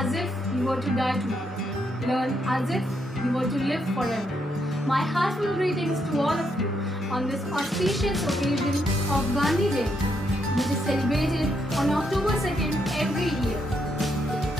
As if you were to die tomorrow. Learn as if you were to live forever. My heartfelt greetings to all of you on this auspicious occasion of Gandhi Day, which is celebrated on October 2nd every year.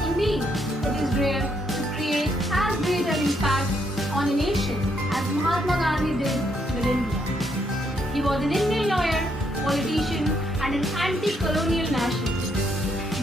Indeed, it is rare to create as great an impact on a nation as Mahatma Gandhi did with India. He was an Indian lawyer, politician, and an anti-colonial nationalist.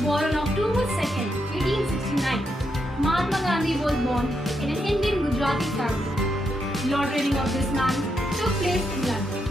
Born on October 2nd, 1869, Mahatma Gandhi was born in an Indian Gujarati family. Law training of this man took place in London.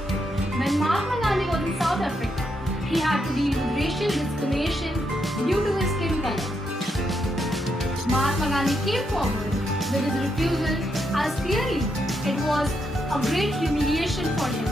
When Mahatma Gandhi was in South Africa, he had to deal with racial discrimination due to his skin color. Mahatma Gandhi came forward with his refusal as clearly it was a great humiliation for him.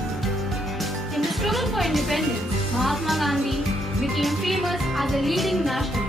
In the struggle for independence, Mahatma Gandhi became famous as a leading nationalist.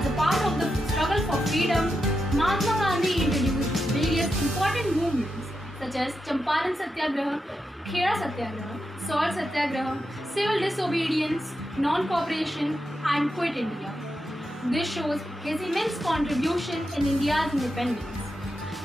As a part of the struggle for freedom, Mahatma Gandhi introduced various important movements such as Champaran Satyagraha, Khera Satyagraha, Salt Satyagraha, civil disobedience, non-cooperation, and Quit India. This shows his immense contribution in India's independence.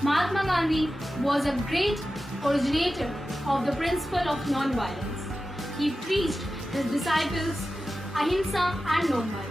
Mahatma Gandhi was a great originator of the principle of non-violence. He preached his disciples ahimsa and non-violence.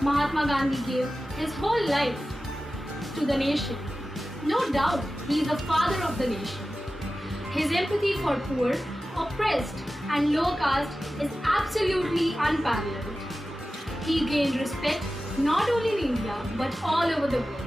Mahatma Gandhi gave his whole life to the nation. No doubt he is the father of the nation. His empathy for poor, oppressed, and low caste is absolutely unparalleled. He gained respect not only in India but all over the world.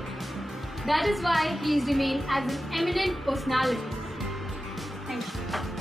That is why he is remained as an eminent personality. Thank you.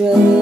usually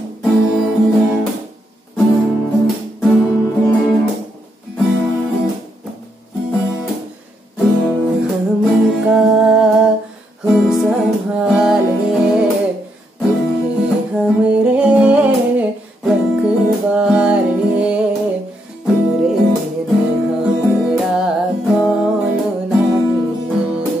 रखवारे तुमरे बिन हमरा कौन नहीं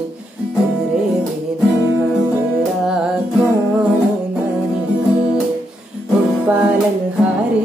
तुमरे बिन हमरा कौन नहीं पालन हारे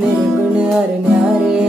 निर्गुण और न्यारे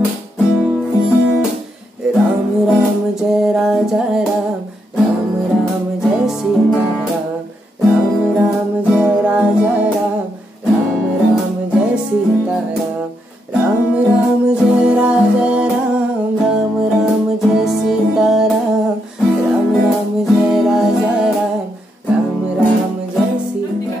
राजा राम राम राम जय सीता राम राम राम जय राजा राम राम राम जय सीता राम राम राम जय राजा राम राम राम जय सीता राम राम राम जय राजा राम राम राम जय सीता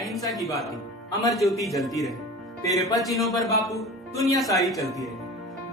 अहिंसा की बातें अमर ज्योति जलती रहे। तेरे पद चिन्हों पर बापू दुनिया सारी चलती रहे।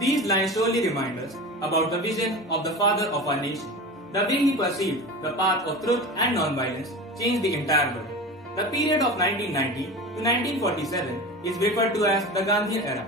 These lines surely remind us about the vision of the father of our nation. The way he perceived the path of truth and non-violence changed the entire world. The period of 1990 to 1947 is referred to as the Gandhian era.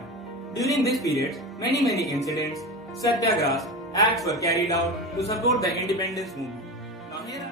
During this period, many many incidents, satyagrahas, acts were carried out to support the independence movement. Now here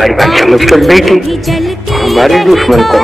भाई भाई समझ कर बैठे। हमारे दुश्मन को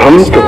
हम तो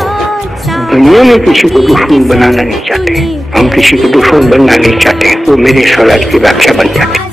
दुनिया में किसी को दुश्मन बनाना नहीं चाहते हम किसी को दुश्मन बनना नहीं चाहते वो मेरे स्वराज की व्याख्या बन जाती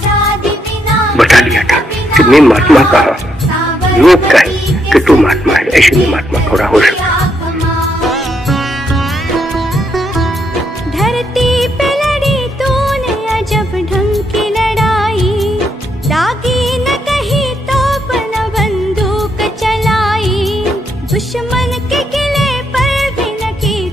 बता दिया था कि मैं महात्मा कहा लोग कहे कि तू महात्मा है। ऐसे में महात्मा थोड़ा हो सकता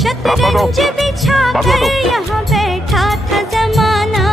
शतरंज बिछा कर यहाँ बैठा था जमाना।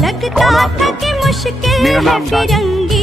लगता था कि मुश्किल है फिरंग।